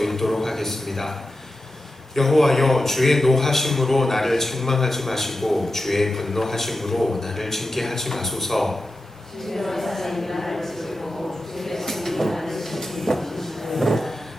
읽도록 하겠습니다. 여호와여 주의 노하심으로 나를 책망하지 마시고 주의 분노하심으로 나를 징계하지 마소서.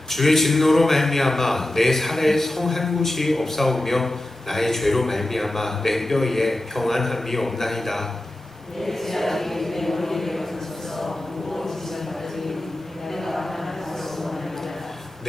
주의 진노로 말미암아 내 살에 성한 곳이 없사오며 나의 죄로 말미암아 내 뼈에 평안함이 없나이다.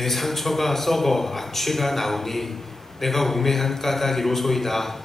내 상처가 썩어 악취가 나오니 내가 우매한 까닭이로소이다.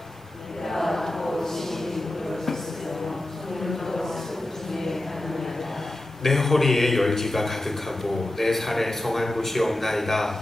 내 허리에 열기가 가득하고 내 살에 성한 곳이 없나이다.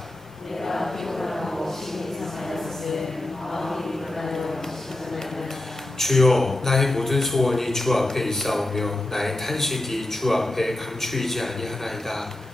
주여 나의 모든 소원이 주 앞에 있사오며 나의 탄식이 주 앞에 감추이지 아니하나이다.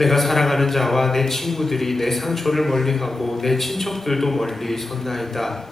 내가 사랑하는 자와 내 친구들이 내 상처를 멀리하고 내 친척들도 멀리 섰나이다.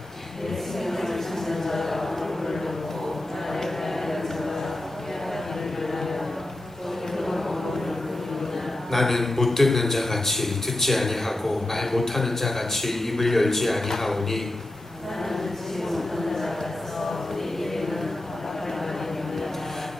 나는 못 듣는 자 같이 듣지 아니하고 말 못하는 자 같이 입을 열지 아니하오니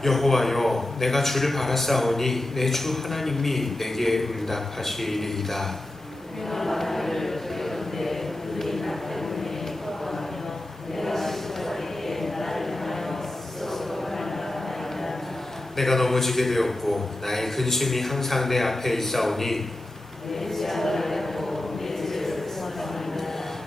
여호와여 내가 주를 바라사오니 내 주 하나님이 내게 응답하시리이다. 내가 넘어지게 되었고 나의 근심이 항상 내 앞에 있사오니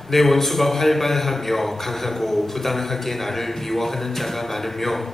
내 원수가 활발하며 강하고 부당하게 나를 미워하는 자가 많으며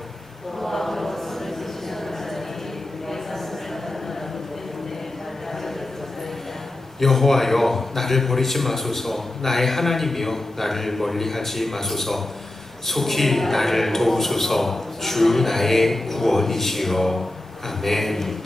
여호와여 나를 버리지 마소서. 나의 하나님이여 나를 멀리하지 마소서. 속히 나를 도우소서. 주 나의 구원이시여. 아멘.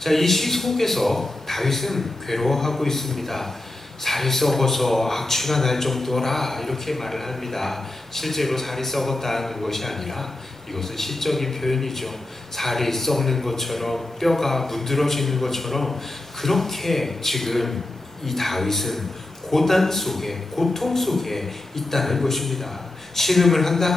자 이 시 속에서 다윗은 괴로워하고 있습니다. 살이 썩어서 악취가 날 정도라 이렇게 말을 합니다. 실제로 살이 썩었다는 것이 아니라 이것은 시적인 표현이죠. 살이 썩는 것처럼 뼈가 문드러지는 것처럼 그렇게 지금 이 다윗은 고난 속에 고통 속에 있다는 것입니다. 신음을 한다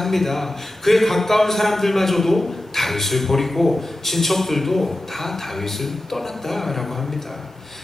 합니다. 그에 가까운 사람들마저도 다윗을 버리고 친척들도 다 다윗을 떠났다라고 합니다.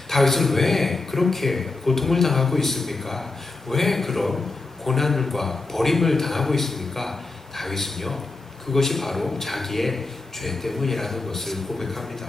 다윗은 왜 그렇게 고통을 당하고 있습니까? 왜 그런 고난과 버림을 당하고 있습니까? 다윗은요. 그것이 바로 자기의 죄 때문이라는 것을 고백합니다.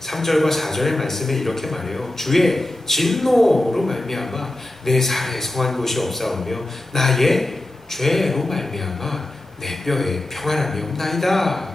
3절과 4절의 말씀에 이렇게 말해요. 주의 진노로 말미암아 내 살에 성한 곳이 없사오며 나의 죄로 말미암아 내 뼈에 평안함이 없나이다.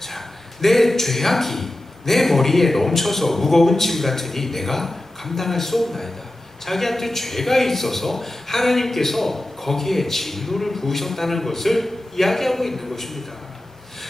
자, 내 죄악이 내 머리에 넘쳐서 무거운 짐 같으니 내가 감당할 수 없나이다. 자기한테 죄가 있어서 하나님께서 거기에 진노를 부으셨다는 것을 이야기하고 있는 것입니다.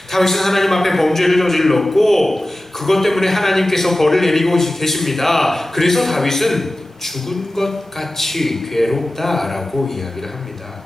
다윗은 하나님 앞에 범죄를 저질렀고 그것 때문에 하나님께서 벌을 내리고 계십니다. 그래서 다윗은 죽은 것 같이 괴롭다라고 이야기를 합니다.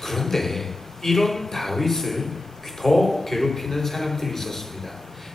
그런데 이런 다윗을 더 괴롭히는 사람들이 있었습니다.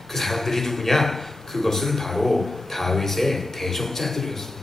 그 사람들이 누구냐? 그것은 바로 다윗의 대적자들이었습니다.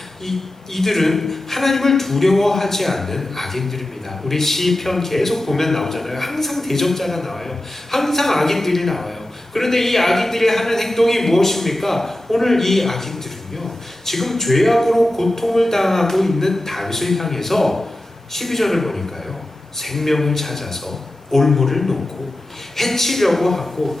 이, 이들은 하나님을 두려워하지 않는 악인들입니다. 우리 시편 계속 보면 나오잖아요. 항상 대적자가 나와요. 항상 악인들이 나와요. 그런데 이 악인들이 하는 행동이 무엇입니까? 오늘 이 악인들은요, 지금 죄악으로 고통을 당하고 있는 다윗을 향해서 12절을 보니까요, 생명을 찾아서 올무를 놓고 해치려고 하고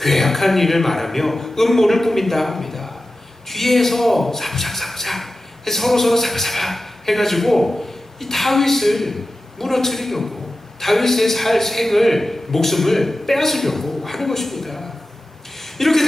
괴악한 일을 말하며 음모를 꾸민다 합니다. 뒤에서 사부작사부작 서로 서로 사바사바 해가지고 이 다윗을 무너뜨리려고 다윗의 살 생을 목숨을 빼앗으려고 하는 것입니다.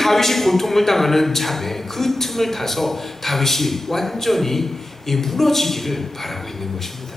다윗이 고통을 당하는 참에 그 틈을 타서 다윗이 완전히 이 무너지기를 바라고 있는 것입니다.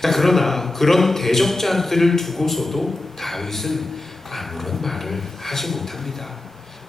자, 그러나 그런 대적자들을 두고서도 다윗은 아무런 말을 하지 못합니다.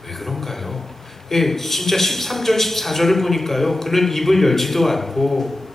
왜 그런가요? 예, 진짜 13절, 14절을 보니까요. 그는 입을 열지도 않고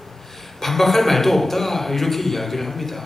반박할 말도 없다. 이렇게 이야기를 합니다.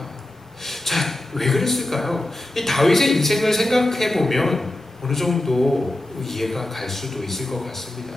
자, 왜 그랬을까요? 이 다윗의 인생을 생각해 보면 어느 정도 이해가 갈 수도 있을 것 같습니다.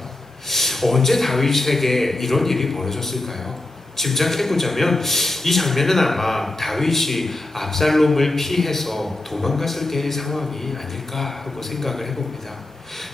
언제 다윗에게 이런 일이 벌어졌을까요? 짐작해보자면 이 장면은 아마 다윗이 압살롬을 피해서 도망갔을 때의 상황이 아닐까 하고 생각을 해봅니다.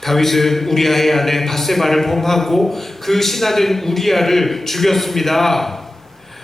다윗은 우리아의 아내 바세바를 범하고 그 신하된 우리아를 죽였습니다.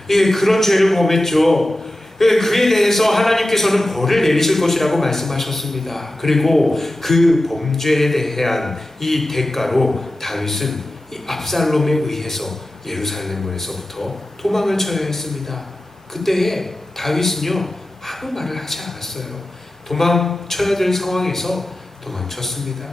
예, 그런 죄를 범했죠. 예, 그에 대해서 하나님께서는 벌을 내리실 것이라고 말씀하셨습니다. 그리고 그 범죄에 대한 이 대가로 다윗은 이 압살롬에 의해서 예루살렘에서부터 도망을 쳐야 했습니다. 그때에 다윗은요 아무 말을 하지 않았어요. 도망쳐야 될 상황에서 도망쳤습니다.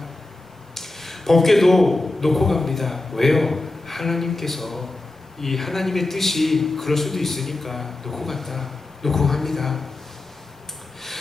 법궤도 놓고 갑니다. 왜요? 하나님께서 이 하나님의 뜻이 그럴 수도 있으니까 놓고 갔다. 놓고 갑니다.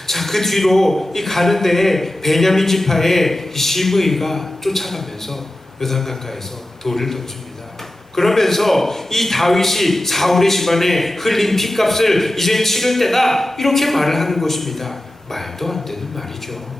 자, 그 뒤로 이 가는데 베냐민 지파의 시므이가 쫓아가면서 요단 가까이서 돌을 던집니다. 그러면서 이 다윗이 사울의 집안에 흘린 피값을 이제 치를 때다 이렇게 말을 하는 것입니다. 말도 안 되는 말이죠.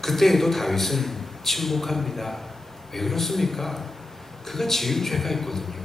그때에도 다윗은 침묵합니다. 왜 그렇습니까? 그가 지은 죄가 있거든요.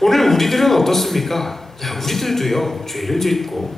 오늘 우리들은 어떻습니까? 야, 우리들도요, 죄를 짓고,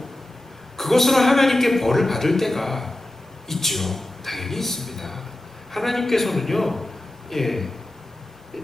그것으로 하나님께 벌을 받을 때가 있죠. 당연히 있습니다. 하나님께서는요, 예,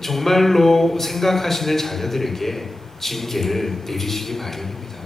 정말로 생각하시는 자녀들에게 징계를 내리시기 마련입니다.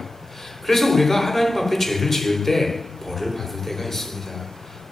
그래서 우리가 하나님 앞에 죄를 지을 때 벌을 받을 때가 있습니다.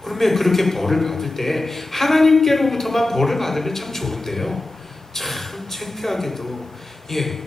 그러면 그렇게 벌을 받을 때 하나님께로부터만 벌을 받으면 참 좋은데요. 참 창피하게도 예,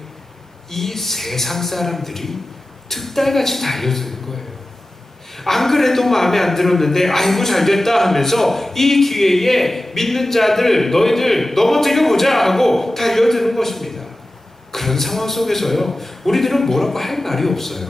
이 세상 사람들이 특달같이 달려드는 거예요. 안 그래도 마음에 안 들었는데 아이고 잘 됐다 하면서 이 기회에 믿는 자들 너희들 넘어뜨려 보자 하고 달려드는 것입니다. 그런 상황 속에서요 우리들은 뭐라고 할 말이 없어요.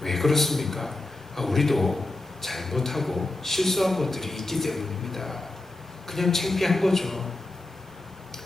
왜 그렇습니까? 아, 우리도 잘못하고 실수한 것들이 있기 때문입니다. 그냥 창피한 거죠.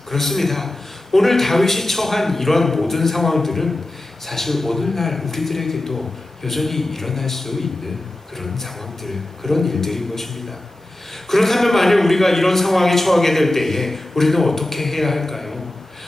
그렇습니다. 오늘 다윗이 처한 이런 모든 상황들은 사실 오늘날 우리들에게도 여전히 일어날 수 있는 그런 상황들, 그런 일들인 것입니다. 그렇다면 만약 우리가 이런 상황에 처하게 될 때에 우리는 어떻게 해야 할까요?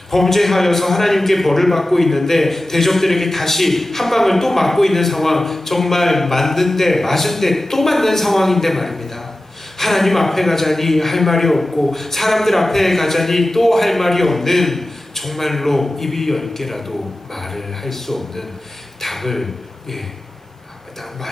범죄하여서 하나님께 벌을 받고 있는데 대적들에게 다시 한 방을 또 맞고 있는 상황, 정말 맞는데 맞은데 또 맞는 상황인데 말입니다. 하나님 앞에 가자니 할 말이 없고 사람들 앞에 가자니 또 할 말이 없는 정말로 입이 열 개라도 말을 할 수 없는 답을 예,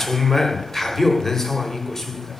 정말 답이 없는 상황인 것입니다.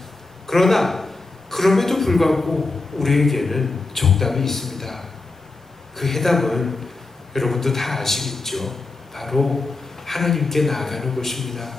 그러나 그럼에도 불구하고 우리에게는 정답이 있습니다. 그 해답은 여러분도 다 아시겠죠. 바로 하나님께 나아가는 것입니다.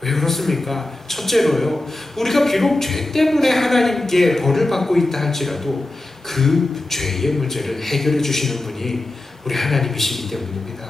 왜 그렇습니까? 첫째로요, 우리가 비록 죄 때문에 하나님께 벌을 받고 있다 할지라도 그 죄의 문제를 해결해 주시는 분이 우리 하나님이시기 때문입니다.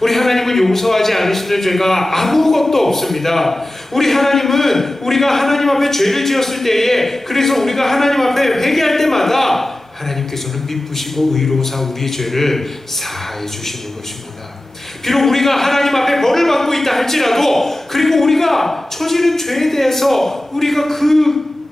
우리 하나님은 용서하지 않으시는 죄가 아무것도 없습니다. 우리 하나님은 우리가 하나님 앞에 죄를 지었을 때에 그래서 우리가 하나님 앞에 회개할 때마다 하나님께서는 미쁘시고 의로우사 우리의 죄를 사해 주시는 것입니다. 비록 우리가 하나님 앞에 벌을 받고 있다 할지라도 그리고 우리가 처지는 죄에 대해서 우리가 그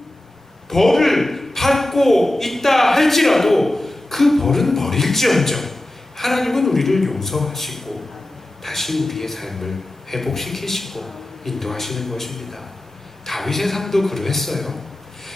벌을 받고 있다 할지라도 그 벌은 버릴지언정 하나님은 우리를 용서하시고 다시 우리의 삶을 회복시키시고 인도하시는 것입니다. 다윗의 삶도 그러했어요.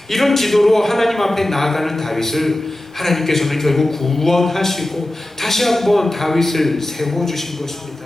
이런 기도로 하나님 앞에 나아가는 다윗을 하나님께서는 결국 구원하시고 다시 한번 다윗을 세워주신 것입니다.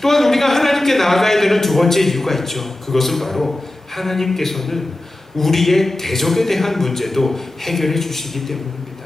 또한 우리가 하나님께 나아가야 되는 두 번째 이유가 있죠. 그것은 바로 하나님께서는 우리의 대적에 대한 문제도 해결해 주시기 때문입니다.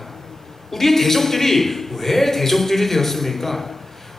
우리의 대적들이 왜 대적들이 되었습니까?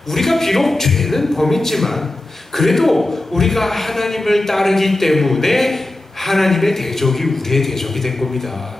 우리가 비록 죄는 범했지만 그래도 우리가 하나님을 따르기 때문에 하나님의 대적이 우리의 대적이 된 겁니다.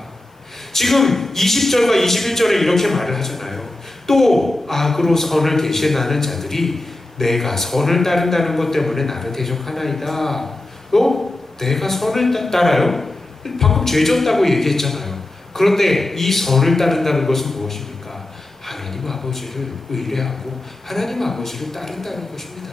지금 20절과 21절에 이렇게 말을 하잖아요. 또 악으로 선을 대신하는 자들이 내가 선을 따른다는 것 때문에 나를 대적하나이다. 또 내가 선을 따라요? 방금 죄 졌다고 얘기했잖아요. 그런데 이 선을 따른다는 것은 무엇입니까? 하나님 아버지를 의뢰하고 하나님 아버지를 따른다는 것입니다.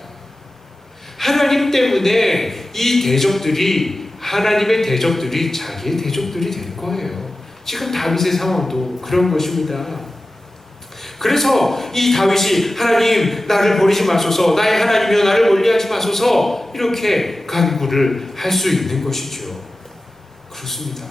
하나님 때문에 이 대적들이 하나님의 대적들이 자기의 대적들이 될 거예요. 지금 다윗의 상황도 그런 것입니다. 그래서 이 다윗이 하나님 나를 버리지 마소서 나의 하나님이여 나를 멀리하지 마소서 이렇게 간구를 할 수 있는 것이죠. 그렇습니다.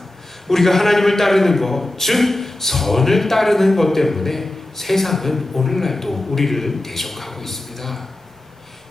우리가 하나님을 따르는 것, 즉 선을 따르는 것 때문에 세상은 오늘날도 우리를 대적하고 있습니다.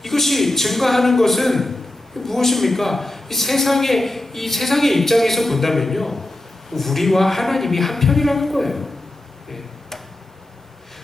이것이 증거하는 것은 무엇입니까? 이 세상의 이 세상의 입장에서 본다면요, 우리와 하나님이 한 편이라는 거예요. 예.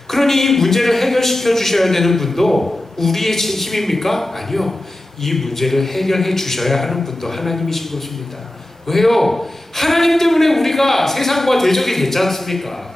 그러니 이 문제를 해결시켜 주셔야 되는 분도 우리의 힘입니까? 아니요. 이 문제를 해결해 주셔야 하는 분도 하나님이신 것입니다. 왜요? 하나님 때문에 우리가 세상과 대적이 됐지 않습니까?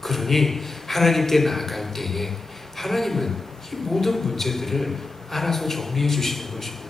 그러니 하나님께 나아갈 때에 하나님은 이 모든 문제들을 알아서 정리해 주시는 것입니다.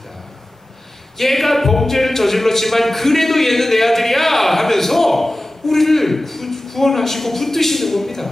얘가 범죄를 저질렀지만 그래도 얘는 내 아들이야 하면서 우리를 구, 원하시고 붙드시는 겁니다.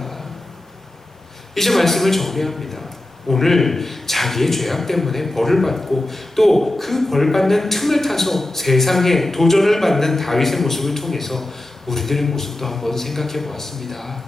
이제 말씀을 정리합니다. 오늘 자기의 죄악 때문에 벌을 받고 또 그 벌 받는 틈을 타서 세상에 도전을 받는 다윗의 모습을 통해서 우리들의 모습도 한번 생각해 보았습니다.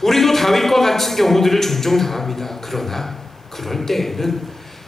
우리도 다윗과 같은 경우들을 종종 당합니다. 그러나 그럴 때에는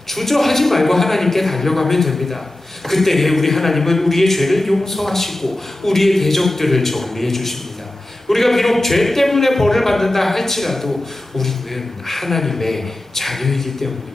주저하지 말고 하나님께 달려가면 됩니다. 그때에 우리 하나님은 우리의 죄를 용서하시고 우리의 대적들을 정리해 주십니다. 우리가 비록 죄 때문에 벌을 받는다 할지라도 우리는 하나님의 자녀이기 때문입니다.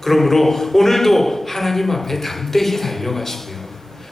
그러므로 오늘도 하나님 앞에 담대히 달려가시며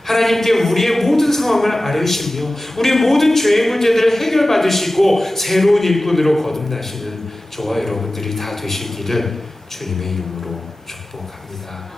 하나님께 우리의 모든 상황을 아뢰시며 우리의 모든 죄의 문제들을 해결받으시고 새로운 일꾼으로 거듭나시는 저와 여러분들이 다 되시기를 주님의 이름으로 축복합니다.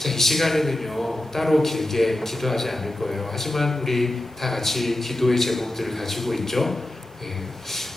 자, 이 시간에는요, 따로 길게 기도하지 않을 거예요. 하지만 우리 다 같이 기도의 제목들을 가지고 있죠. 예,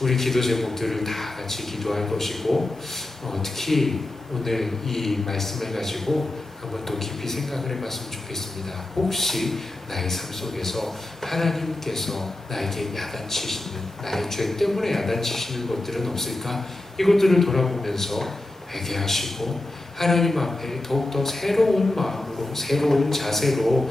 우리 기도 제목들을 다 같이 기도할 것이고, 어, 특히 오늘 이 말씀을 가지고 한번 또 깊이 생각을 해봤으면 좋겠습니다. 혹시 나의 삶 속에서 하나님께서 나에게 야단치시는, 나의 죄 때문에 야단치시는 것들은 없을까? 이것들을 돌아보면서 회개하시고, 하나님 앞에 더욱더 새로운 마음으로 새로운 자세로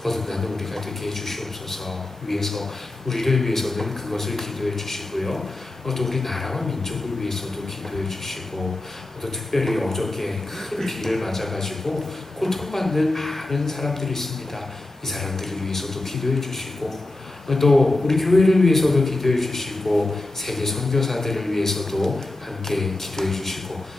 거듭나는 우리가 되게 해주시옵소서 위해서 우리를 위해서는 그것을 기도해 주시고요 또 우리 나라와 민족을 위해서도 기도해 주시고 또 특별히 어저께 큰 비를 맞아가지고 고통받는 많은 사람들이 있습니다 이 사람들을 위해서도 기도해 주시고 또 우리 교회를 위해서도 기도해 주시고 세계 선교사들을 위해서도 함께 기도해 주시고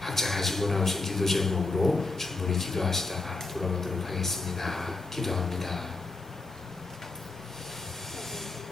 각자 가지고 나오신 기도 제목으로 충분히 기도하시다가 돌아가도록 하겠습니다. 기도합니다.